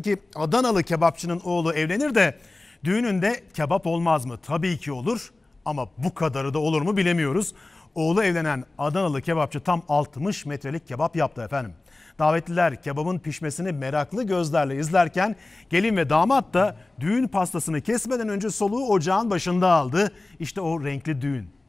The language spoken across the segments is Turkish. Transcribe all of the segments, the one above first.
Ki Adanalı kebapçının oğlu evlenir de düğününde kebap olmaz mı? Tabii ki olur ama bu kadarı da olur mu bilemiyoruz. Oğlu evlenen Adanalı kebapçı tam 60 metrelik kebap yaptı efendim. Davetliler kebabın pişmesini meraklı gözlerle izlerken gelin ve damat da düğün pastasını kesmeden önce soluğu ocağın başında aldı. İşte o renkli düğün.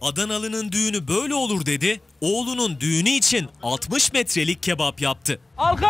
Adanalı'nın düğünü böyle olur dedi. Oğlunun düğünü için 60 metrelik kebap yaptı. Alkış!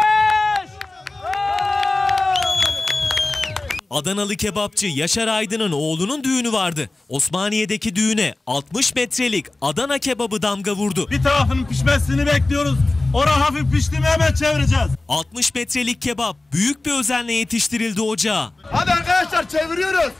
Adanalı kebapçı Yaşar Aydın'ın oğlunun düğünü vardı. Osmaniye'deki düğüne 60 metrelik Adana kebabı damga vurdu. Bir tarafının pişmesini bekliyoruz. Ora hafif pişti mi hemen çevireceğiz. 60 metrelik kebap büyük bir özenle yetiştirildi ocağa. Hadi arkadaşlar çeviriyoruz.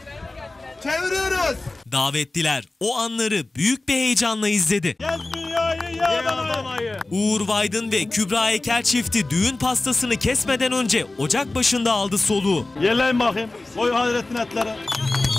Çeviriyoruz. Davetliler o anları büyük bir heyecanla izledi. Gel dünyayı ya Adana'yı. Uğur Vaydın ve Kübra Eker çifti düğün pastasını kesmeden önce ocak başında aldı soluğu. Yerleyin bakayım. Koy Hazretin etleri.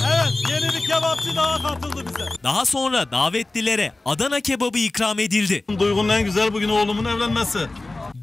Evet yeni bir kebapçı daha katıldı bize. Daha sonra davetlilere Adana kebabı ikram edildi. Duygunun en güzel bugün oğlumun evlenmesi.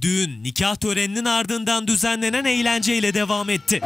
Düğün nikah töreninin ardından düzenlenen eğlenceyle devam etti.